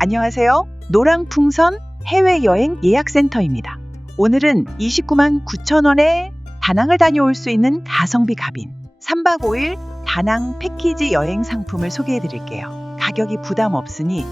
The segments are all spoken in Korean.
안녕하세요. 노랑풍선 해외여행 예약센터입니다. 오늘은 29만 9천 원에 다낭을 다녀올 수 있는 가성비 cabin 3박 5일 다낭 패키지 여행 상품을 소개해 드릴게요. 가격이 부담 없으니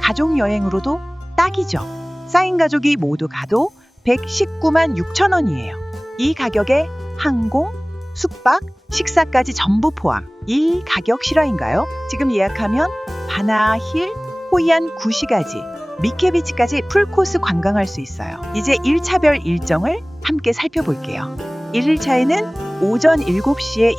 가족 여행으로도 딱이죠. 쌓인 가족이 모두 가도 119만 6천 원이에요. 이 가격에 항공, 숙박, 식사까지 전부 포함. 이 가격 실화인가요? 지금 예약하면 바나 힐, 호이안 구시가지, 미케비치까지 풀코스 관광할 수 있어요. 이제 1차별 일정을 함께 살펴볼게요. 1일차에는 오전 7시에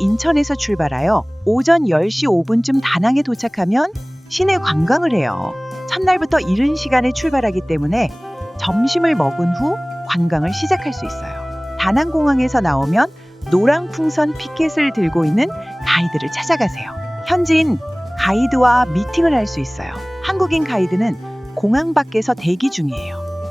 인천에서 출발하여 오전 10시 5분쯤 다낭에 도착하면 시내 관광을 해요. 첫날부터 이른 시간에 출발하기 때문에 점심을 먹은 후 관광을 시작할 수 있어요. 다낭공항에서 나오면 노랑풍선 피켓을 들고 있는 가이드를 찾아가세요. 현지인 가이드와 미팅을 할 수 있어요. 한국인 가이드는 공항 밖에서 대기 중이에요.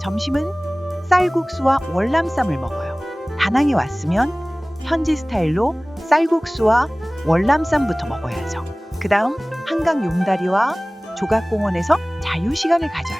점심은 쌀국수와 월남쌈을 먹어요. 다낭에 왔으면 현지 스타일로 쌀국수와 월남쌈부터 먹어야죠. 그 다음 한강 용다리와 조각공원에서 자유시간을 가져요.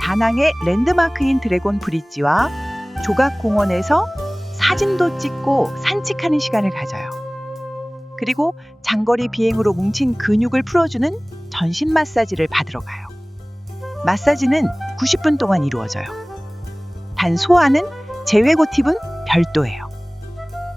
다낭의 랜드마크인 드래곤 브릿지와 조각공원에서 사진도 찍고 산책하는 시간을 가져요. 그리고 장거리 비행으로 뭉친 근육을 풀어주는 전신 마사지를 받으러 가요. 마사지는 90분 동안 이루어져요. 단 소화는 재외고 팁은 별도예요.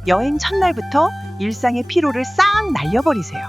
여행 첫날부터 일상의 피로를 싹 날려버리세요.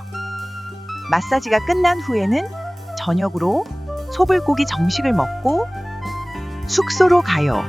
마사지가 끝난 후에는 저녁으로 소불고기 정식을 먹고 숙소로 가요.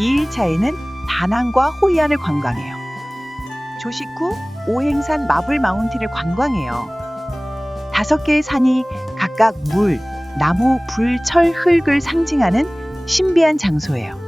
2일차에는 다낭과 호이안을 관광해요. 조식 후 오행산 마블 마운틴을 관광해요. 다섯 개의 산이 각각 물, 나무, 불, 철, 흙을 상징하는 신비한 장소예요.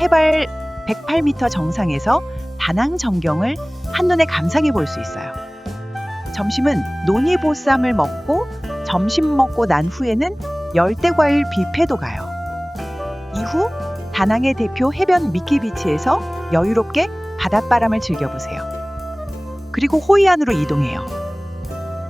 해발 108m 정상에서 다낭 전경을 한눈에 감상해 볼 수 있어요. 점심은 노니보쌈을 먹고 점심 먹고 난 후에는 열대과일 뷔페도 가요. 이후 다낭의 대표 해변 미키비치에서 여유롭게 바닷바람을 즐겨보세요. 그리고 호이안으로 이동해요.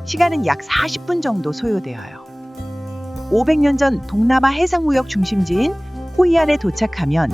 시간은 약 40분 정도 소요되어요. 500년 전 동남아 해상무역 중심지인 호이안에 도착하면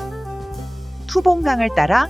투봉강을 따라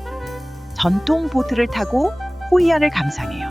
전통 보트를 타고 호이안을 감상해요.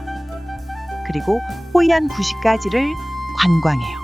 그리고 호이안 구시가지를 관광해요.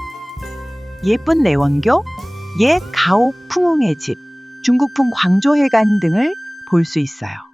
예쁜 내원교, 옛 가옥 풍웅의 집, 중국풍 광조회관 등을 볼 수 있어요.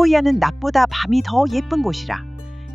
호이안은 낮보다 밤이 더 예쁜 곳이라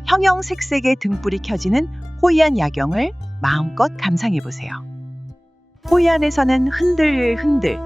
형형색색의 등불이 켜지는 호이안 야경을 마음껏 감상해 보세요. 호이안에서는 흔들흔들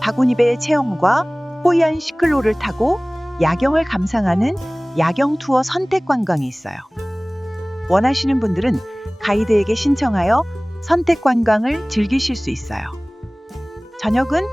바구니배 체험과 호이안 시클로를 타고 야경을 감상하는 야경 투어 선택 관광이 있어요. 원하시는 분들은 가이드에게 신청하여 선택 관광을 즐기실 수 있어요. 저녁은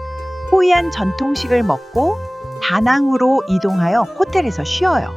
호이안 전통식을 먹고 다낭으로 이동하여 호텔에서 쉬어요.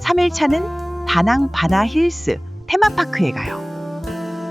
3일차는 다낭 바나 힐스 테마파크에 가요.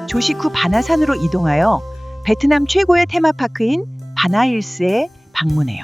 조식 후 바나산으로 이동하여 베트남 최고의 테마파크인 바나힐스에 방문해요.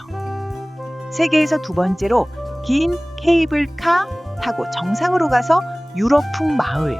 세계에서 두 번째로 긴 케이블카 타고 정상으로 가서 유럽풍 마을,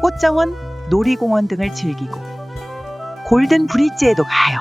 꽃정원, 놀이공원 등을 즐기고 골든 브릿지에도 가요.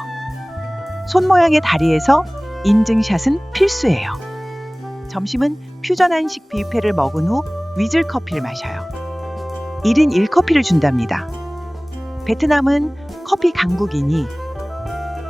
손 모양의 다리에서 인증샷은 필수예요. 점심은 퓨전 한식 뷔페를 먹은 후 위즐 커피를 마셔요. 1인 1커피를 준답니다. 베트남은 커피 강국이니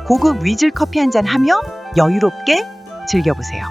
고급 위즐 커피 한 잔 하며 여유롭게 즐겨보세요.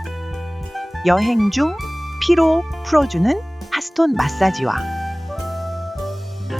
여행 중 피로 풀어주는 핫스톤 마사지와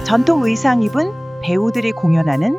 전통 의상 입은 배우들이 공연하는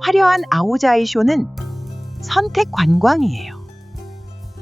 화려한 아오자이 쇼는 선택 관광이에요.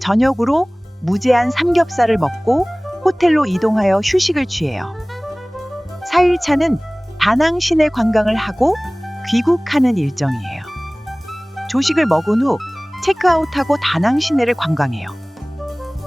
저녁으로 무제한 삼겹살을 먹고 호텔로 이동하여 휴식을 취해요. 4일차는 다낭 시내 관광을 하고 귀국하는 일정이에요. 조식을 먹은 후 체크아웃하고 다낭 시내를 관광해요.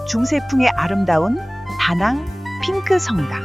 중세풍의 아름다운 다낭 핑크 성당.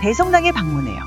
대성당에 방문해요.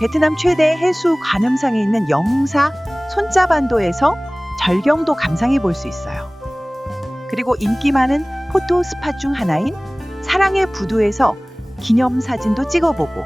베트남 최대 해수 관음상에 있는 영웅사 손자반도에서 절경도 감상해 볼 수 있어요. 그리고 인기 많은 포토 스팟 중 하나인 사랑의 부두에서 기념사진도 찍어보고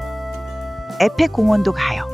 에펙 공원도 가요.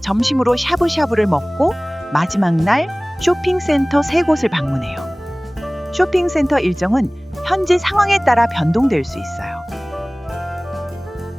점심으로 샤브샤브를 먹고 마지막 날 쇼핑센터 세 곳을 방문해요. 쇼핑센터 일정은 현지 상황에 따라 변동될 수 있어요.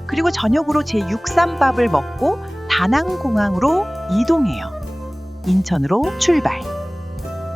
그리고 저녁으로 제 6삼밥을 먹고 다낭공항으로 이동해요. 인천으로 출발.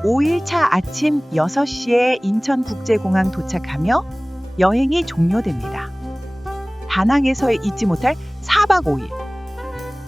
5일차 아침 6시에 인천국제공항 도착하며 여행이 종료됩니다. 다낭에서 잊지 못할 4박 5일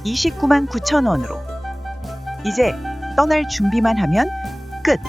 29만 9천 원으로 이제 떠날 준비만 하면 끝.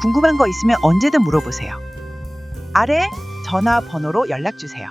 궁금한 거 있으면 언제든 물어보세요. 아래 전화번호로 연락 주세요.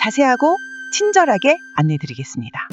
자세하고 친절하게 안내 드리겠습니다.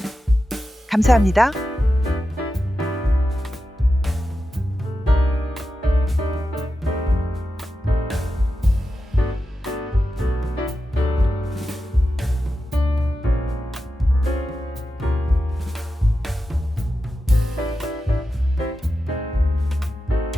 감사합니다.